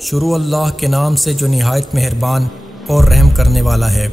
शुरू अल्लाह के नाम से जो निहायत मेहरबान और रहम करने वाला है।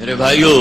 मेरे भाइयों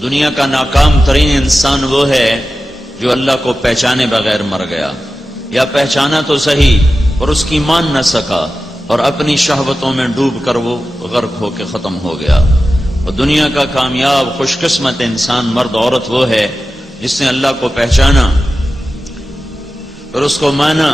दुनिया का नाकाम तरीन इंसान वो है जो अल्लाह को पहचाने बगैर मर गया। या पहचाना तो सही और उसकी मान न सका। और अपनी शहवतों में डूब कर वो गर्क होकर खत्म हो गया। और दुनिया का कामयाब, खुशकस्मत इंसान, मर्द, औरत वो है, जिसने अल्लाह को पहचाना, फिर उसको माना,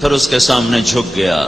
फिर उसके सामने झुक गया,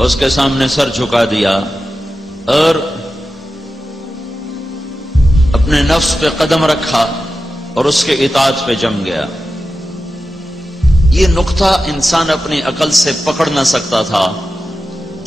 उसके सामने सर झुका दिया, और अपने नफ्स पे कदम रखा और उसके इताद पे जम गया। ये नुकता इंसान अपनी अकल से पकड़ ना सकता था।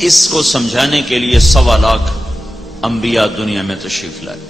इसको समझाने के लिए सवा लाख अंबिया दुनिया में तशरीफ़ लाए।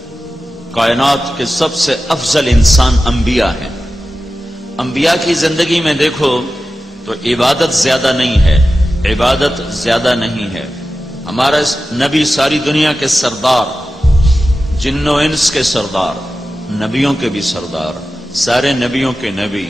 कायनात के सबसे अफजल इंसान अंबिया हैं। अंबिया की ज़िंदगी में देखो तो इबादत ज़्यादा नहीं है, इबादत ज़्यादा नहीं है। हमारा नबी सारी दुनिया के सरदार, जिन्नो इंस के सरदार, नबियों के भी सरदार, सारे नबियों के नबी,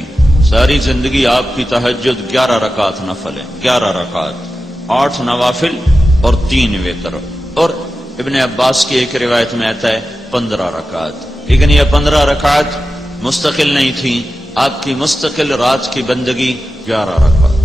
सारी ज़िंदगी आपकी तहजद ग्यारह रकात नफल है, ग्यारह रकात। आठ नवाफिल और तीन वेतर। और इबन अब्बास की एक रिवायत में आता है, पंद्रह रकात। लेकिन यह पंद्रह रकात मुस्तकिल नहीं थी। आपकी मुस्तकिल रात की बंदगी ग्यारह रकात।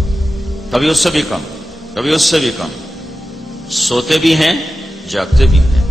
कभी उससे भी कम, कभी उससे भी कम। सोते भी हैं, जागते भी हैं।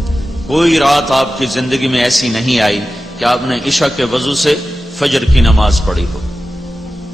कोई रात आपकी ज़िंदगी में ऐसी नहीं आई कि आपने ईशा के वज़ू से फजर की नमाज़ पढ़ी हो।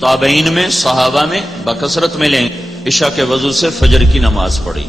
ताबईन में, सहाबा में बकसरत मिलें ईशा के वज़ू से फजर की नमाज़ पढ़ी।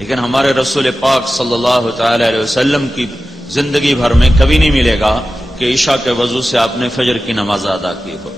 लेकिन हमारे रसूल पाक सल्लल्लाहु अलैहि वसल्लम की ज़िंदगी भर में कभी नहीं मिलेगा कि ईशा के वज़ू से आपने फजर की नमाज़ अदा की हो।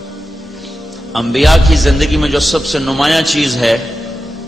अंबिया की ज़िंदगी में जो सबसे नुमाया चीज़ है,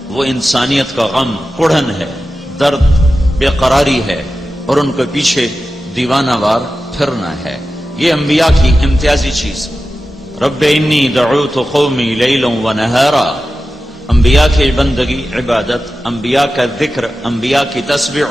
वो इंसानियत का गम, कुढ़न है, दर्द, बेकरारी है, और उनके पीछे दीवानावार फिरना है। ये अंबिया की इम्तियाजी चीज़। रब इन्नी तो कौमी लैलों व नहरा। अंबिया की बंदगी, इबादत, अंबिया का ज़िक्र, अंबिया की तस्वीर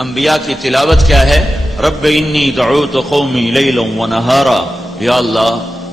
अंबिया की तिलावत क्या है? रब इन्नी तो कौमी लैलों व नहारा। या अल्लाह,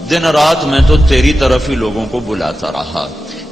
दिन रात मैं तो तेरी तरफ़ ही लोगों को बुलाता रहा।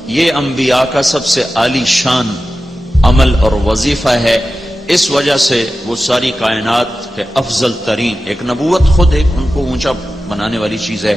ये अंबिया का सबसे आली शान अमल और वजीफा है। इस वजह से वो सारी कायनात के अफजल तरीन, एक नबूत खुद एक उनको ऊँचा बनाने वाली चीज़ है।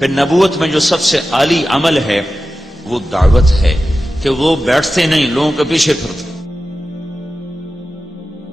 फिर नबूत में जो सबसे आली अमल है, वो दावत है। कि वो बैठते नहीं, लोगों के पीछे फिरते।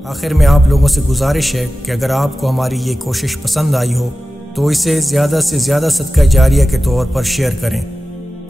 आखिर में आप लोगों से गुजारिश है कि अगर आपको हमारी ये कोशिश पसंद आई हो तो इसे ज़्यादा से ज़्यादा सदका जारिया के तौर पर शेयर करें।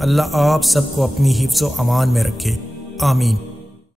अल्लाह आप सबको अपनी हिफ्स अमान में रखे। आमीन।